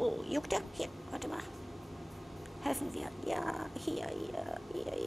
oh, juckt er? Hier, warte mal. Helfen wir. Ja, hier, hier, hier.